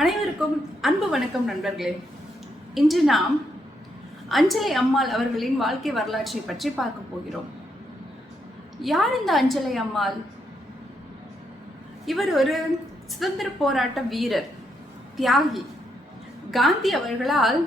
அனைவருக்கும் அன்பு வணக்கம் நண்பர்களே. இன்று நாம் அஞ்சலை அம்மாள் அவர்களின் வாழ்க்கை வரலாற்றை பற்றி பார்க்க போகிறோம். யார் இந்த அஞ்சலை அம்மாள்? இவர் ஒரு சுதந்திர போராட்ட வீரர் தியாகி. காந்தி அவர்களால்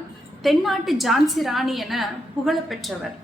தென்னாட்டு ஜான்சி ராணி என புகழப்பெற்றவர்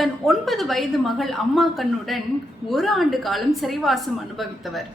தன் ஒன்பது வயது மகள் அம்மா கண்ணுடன் ஒரு ஆண்டு காலம் சிறைவாசம் அனுபவித்தவர்.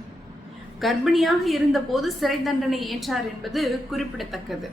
கர்ப்பிணியாக இருந்தபோது சிறை தண்டனை ஏற்றார் என்பது குறிப்பிடத்தக்கது.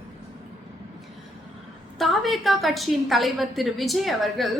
தாவேகா கட்சியின் தலைவர் திரு விஜய் அவர்கள்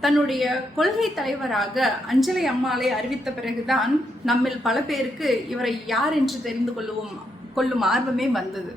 தன்னுடைய கொள்கை தலைவராக அஞ்சலி அம்மாளை அறிவித்த பிறகுதான் நம்மில் பல பேருக்கு இவரை யார் என்று தெரிந்து கொள்ளுவோம் கொள்ளும் ஆர்வமே வந்தது.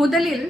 முதலில்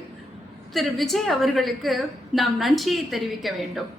திரு விஜய் அவர்களுக்கு நாம் நன்றியை தெரிவிக்க வேண்டும்.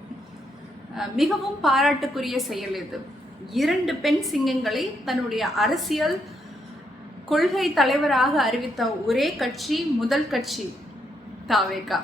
மிகவும் பாராட்டுக்குரிய செயல் இது. இரண்டு பெண் சிங்கங்களை தன்னுடைய அரசியல் கொள்கை தலைவராக அறிவித்த ஒரே கட்சி முதல் கட்சி தாவேகா.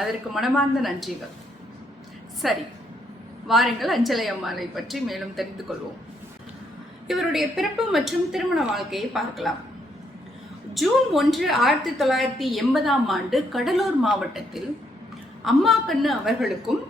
அதற்கு மனமார்ந்த நன்றிகள். சரி வாருங்கள் அஞ்சலை அம்மாளை பற்றி மேலும் தெரிந்து கொள்வோம். இவருடைய பிறப்பு மற்றும் திருமண வாழ்க்கையை பார்க்கலாம். ஜூன் ஒன்று ஆயிரத்தி தொள்ளாயிரத்தி எண்பதாம் ஆண்டு கடலூர் மாவட்டத்தில் அம்மா கண்ணு அவர்களுக்கும்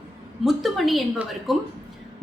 முத்துமணி என்பவருக்கும்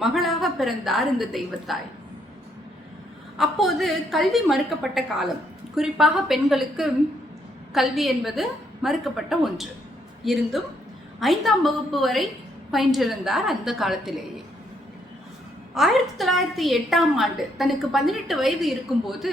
மகளாக பிறந்தார் இந்த தெய்வத்தாய். அப்போது கல்வி மறுக்கப்பட்ட காலம். குறிப்பாக பெண்களுக்கு கல்வி என்பது மறுக்கப்பட்ட ஒன்று. இருந்தும் ஐந்தாம் வகுப்பு வரை பயின்றிருந்தார் அந்த காலத்திலேயே. ஆயிரத்தி தொள்ளாயிரத்தி எட்டாம் ஆண்டு தனக்கு பதினெட்டு வயது இருக்கும்போது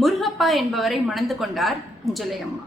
முருகப்பா என்பவரை மணந்து கொண்டார் அஞ்சலை அம்மா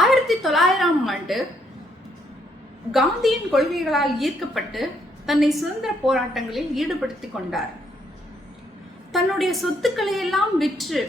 ஆயிரத்தி தொள்ளாயிரம் ஆண்டு காந்தியின் கொள்கைகளால் ஈர்க்கப்பட்டு தன்னை சுதந்திர போராட்டங்களில் ஈடுபடுத்திக் கொண்டார். தன்னுடைய சொத்துக்களை எல்லாம் விற்று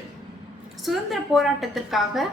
சுதந்திர போராட்டத்திற்காக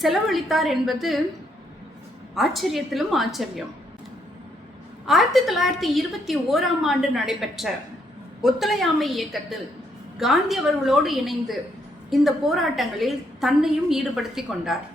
செலவழித்தார் என்பது ஆச்சரியத்திலும் ஆச்சரியம். ஆயிரத்தி தொள்ளாயிரத்தி இருபத்தி ஓராம் ஆண்டு நடைபெற்ற ஒத்துழையாமை இயக்கத்தில் காந்தி அவர்களோடு இணைந்து இந்த போராட்டங்களில் தன்னையும் ஈடுபடுத்திக் கொண்டார்.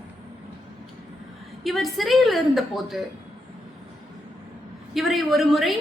இவர் சிறையில் இருந்தபோது இவரை ஒரு முறை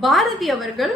பாரதி அவர்கள்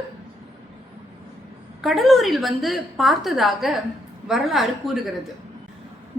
கடலூரில் வந்து பார்த்ததாக வரலாறு கூறுகிறது.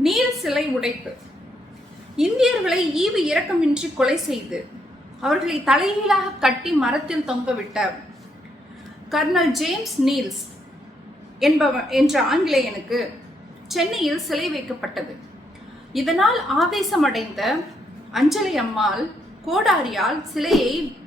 நீல் சிலை உடைப்பு. இந்தியர்களை ஈவு இரக்கமின்றி கொலை செய்து அவர்களை தலைகீழாக கட்டி மரத்தில் தொங்கவிட்ட கர்னல் ஜேம்ஸ் நீல்ஸ் என்பவ என்ற ஆங்கிலேயனுக்கு சென்னையில் சிலை வைக்கப்பட்டது. இதனால் ஆவேசமடைந்த அஞ்சலி அம்மாள் கோடாரியால் சிலையை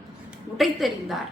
உடைத்தெறிந்தார்.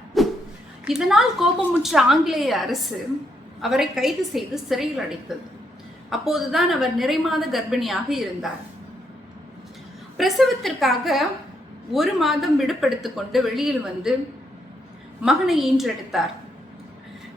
இதனால் கோபமுற்ற ஆங்கிலேய அரசு அவரை கைது செய்து சிறையில் அடைத்தது. அப்போதுதான் அவர் நிறைமாத கர்ப்பிணியாக இருந்தார். பிரசவத்திற்காக ஒரு மாதம் விடுபடுத்து கொண்டு வெளியில் வந்து மகனை ஈன்றெடுத்தார்.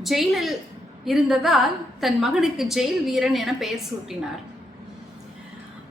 ஜெயிலில் இருந்ததால் தன் மகனுக்கு ஜெயில் வீரன் என பெயர் சூட்டினார்.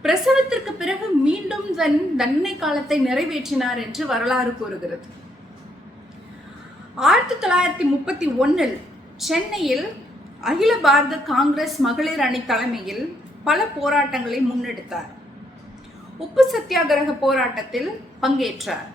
பிரசவத்திற்கு பிறகு மீண்டும் தன் தண்டனை காலத்தை நிறைவேற்றினார் என்று வரலாறு கூறுகிறது. ஆயிரத்தி தொள்ளாயிரத்தி முப்பத்தி ஒன்றில் சென்னையில் அகில பாரத காங்கிரஸ் மகளிர் அணி தலைமையில் பல போராட்டங்களை முன்னெடுத்தார். உப்பு சத்தியாகிரக போராட்டத்தில் பங்கேற்றார்.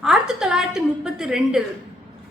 ஆயிரத்தி தொள்ளாயிரத்தி முப்பத்தி ரெண்டில்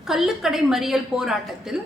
கள்ளுக்கடை மறியல் போராட்டத்தில்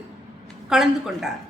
கலந்து கொண்டார்.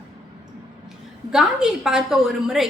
காந்தியை பார்க்க ஒரு முறை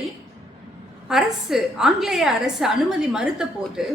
அரசு ஆங்கிலேய அரசு அனுமதி மறுத்த போது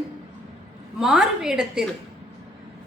மாறு வேடத்தில்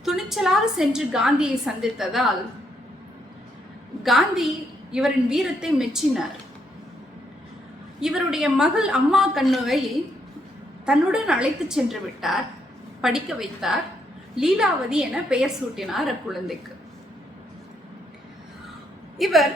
துணிச்சலாக சென்று காந்தியை சந்தித்ததால் காந்தி இவரின் வீரத்தை மெச்சினார். இவருடைய மகள் அம்மா கண்ணுவை தன்னுடன் அழைத்து சென்று விட்டார் படிக்க வைத்தார் லீலாவதி என பெயர் சூட்டினார் அக்குழந்தைக்கு. இவர்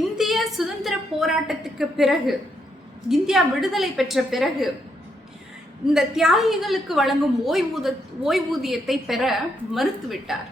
இந்திய சுதந்திர போராட்டத்துக்கு பிறகு இந்தியா விடுதலை பெற்ற பிறகு இந்த தியாகிகளுக்கு வழங்கும் ஓய்வூத ஓய்வூதியத்தை பெற மறுத்துவிட்டார்.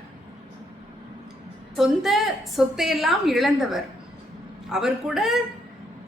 சொந்த சொத்தையெல்லாம் இழந்தவர். அவர் கூட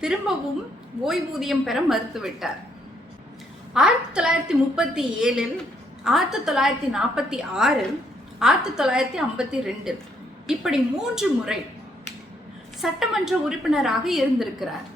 திரும்பவும் ஓய்வூதியம் பெற மறுத்துவிட்டார். ஆயிரத்தி தொள்ளாயிரத்தி முப்பத்தி ஏழில் ஆயிரத்தி தொள்ளாயிரத்தி நாற்பத்தி ஆறு ஆயிரத்தி தொள்ளாயிரத்தி ஐம்பத்தி ரெண்டு இப்படி மூன்று முறை சட்டமன்ற உறுப்பினராக இருந்திருக்கிறார்.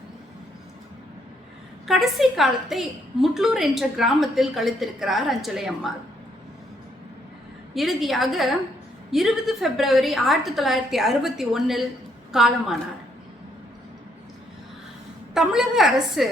கடைசி காலத்தை முட்லூர் என்ற கிராமத்தில் கழித்திருக்கிறார் அஞ்சலி அம்மாள். இறுதியாக இருபது பிப்ரவரி ஆயிரத்தி தொள்ளாயிரத்தி அறுபத்தி ஒன்னில் காலமானார். தமிழக அரசு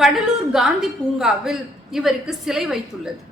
கடலூர் காந்தி பூங்காவில் இவருக்கு சிலை வைத்துள்ளது.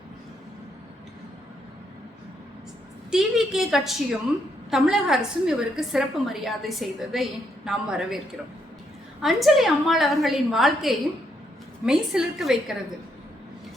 டிவி கே கட்சியும் தமிழக அரசும் இவருக்கு சிறப்பு மரியாதை செய்ததை நாம் வரவேற்கிறோம். அஞ்சலி அம்மாள் அவர்களின் வாழ்க்கை மெய் சிலிர்க்க வைக்கிறது.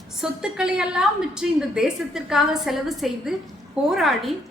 சொத்துக்களை எல்லாம் விற்று இந்த தேசத்திற்காக செலவு செய்து போராடி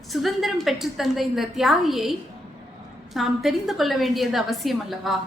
சுதந்திரம் பெற்றுத்தந்த இந்த தியாகியை நாம் தெரிந்து கொள்ள வேண்டியது அவசியம் அல்லவா?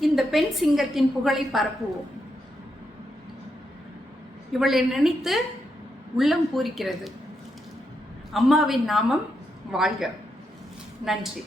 இந்த பெண் சிங்கத்தின் புகழை பரப்புவோம். இவளை நினைத்து உள்ளம் பூரிக்கிறது. அம்மாவின் நாமம் வாழ்க. நன்றி.